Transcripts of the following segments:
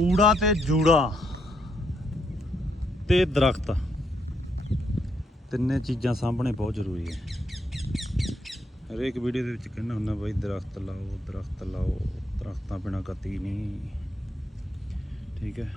ਊੜਾ ਤੇ ਜੂੜਾ ਤੇ ਦਰਖਤ। ਤਿੰਨੇ ਚੀਜ਼ਾਂ ਸਾਹਮਣੇ ਬਹੁਤ ਜ਼ਰੂਰੀ ਹੈ। ਹਰੇਕ ਵੀਡੀਓ ਦੇ ਵਿੱਚ ਕਹਿੰਦਾ ਹੁੰਦਾ ਬਾਈ ਦਰਖਤ ਲਾਓ ਦਰਖਤ ਲਾਓ, ਦਰਖਤਾਂ ਬਿਨਾ ਗਤੀ ਨਹੀਂ। ਠੀਕ ਹੈ।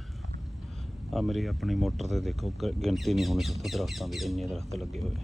ਆ ਮੇਰੀ ਆਪਣੀ ਮੋਟਰ ਤੇ ਦੇਖੋ ਗ- ਗਿਣਤੀ ਨਹੀਂ ਹੋਣੀ ਸਿੱਧਾ ਦਰਖਤਾਂ ਦੀ, ਇੰਨੇ ਦਰਖਤ ਲੱਗੇ ਹੋਏ।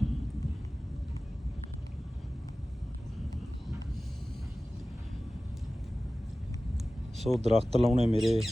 ਸੋ ਦਰਖਤ ਲਾਉਣੇ ਮੇਰੇ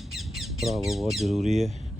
ਭਰਾਵੋ, ਬਹੁਤ ਜ਼ਰੂਰੀ ਹੈ।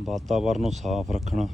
ਵਾਤਾਵਰਨ ਨੂੰ ਸਾਫ਼ ਰੱਖਣਾ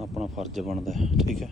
ਆਪਣਾ ਫਰਜ਼ ਬਣਦਾ ਹੈ, ਠੀਕ ਹੈ।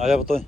ਆ ਜਾ ਬਤੋਏ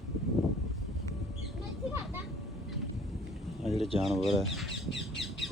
ਆ ਜਿਹੜੇ ਜਾਨਵਰ ਹੈ,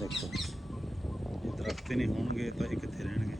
ਦੇਖੋ। ਇਹ ਦਰਖਤ ਨਹੀਂ ਹੋਣਗੇ ਤਾਂ ਇਹ ਕਿੱਥੇ ਰਹਿਣਗੇ?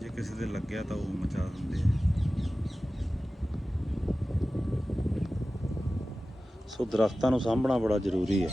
ਜੇ ਕਿਸੇ ਦੇ ਲੱਗਿਆ ਤਾਂ ਉਹ ਮਚਾ ਦਿੰਦੇ ਆ। ਸੋ ਦਰਖਤਾਂ ਨੂੰ ਸਾਂਭਣਾ ਬੜਾ ਜ਼ਰੂਰੀ ਹੈ।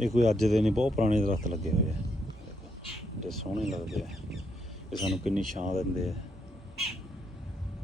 ਇਹ ਕੋਈ ਅੱਜ ਦੇ ਨਹੀਂ, ਬਹੁਤ ਪੁਰਾਣੇ ਦਰਖਤ ਲੱਗੇ ਹੋਏ ਆ। ਜਿਹੜੇ ਸੋਹਣੇ ਲੱਗਦੇ ਆ। ਇਹ ਸਾਨੂੰ ਕਿੰਨੀ ਛਾਂ ਦਿੰਦੇ ਆ।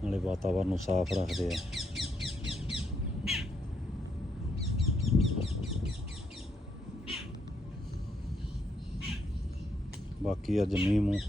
ਨਾਲੇ ਵਾਤਾਵਰਨ ਨੂੰ ਸਾਫ਼ ਰੱਖਦੇ ਆ। ਬਾਕੀ ਅੱਜ ਮੀਂਹ ਮੂੰਹ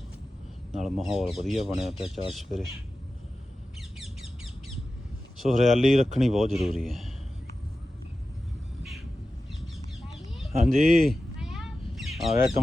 ਨਾਲ ਮਾਹੌਲ ਵਧੀਆ ਬਣਿਆ ਪਿਆ ਚਾਰ ਸਵੇਰੇ ਸੋ ਹਰਿਆਲੀ ਰੱਖਣੀ ਬਹੁਤ ਜ਼ਰੂਰੀ ਹੈ। ਹਾਂਜੀ। ਆ ਗਿਆ ਇੱਕ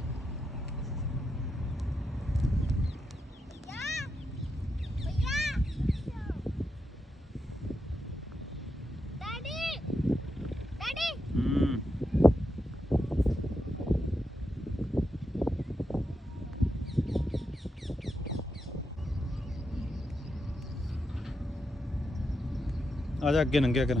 ਆ ਜਾ ਅੱਗੇ ਨੰਗਿਆ ਕਰ।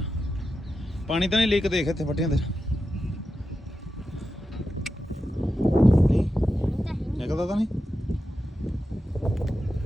ਪਾਣੀ ਤਾਂ ਨਹੀਂ ਲੀਕ ਦੇਖ ਇੱਥੇ ਫੱਟੀਆਂ ਦੇ ਨਹੀਂ ਨਿਕਲਦਾ ਤਾਂ ਨਹੀਂ।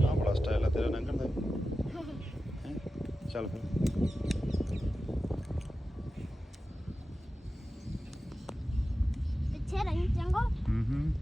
ਆ ਬੜਾ ਸਟਾਈਲ ਤੇਰਾ ਲੰਘਣ ਦਾ। ਚੱਲ ਫਿਰ। ਪਿੱਛੇ ਰਹੀ ਚੰਗੋ। ਹੂੰ ਹੂੰ।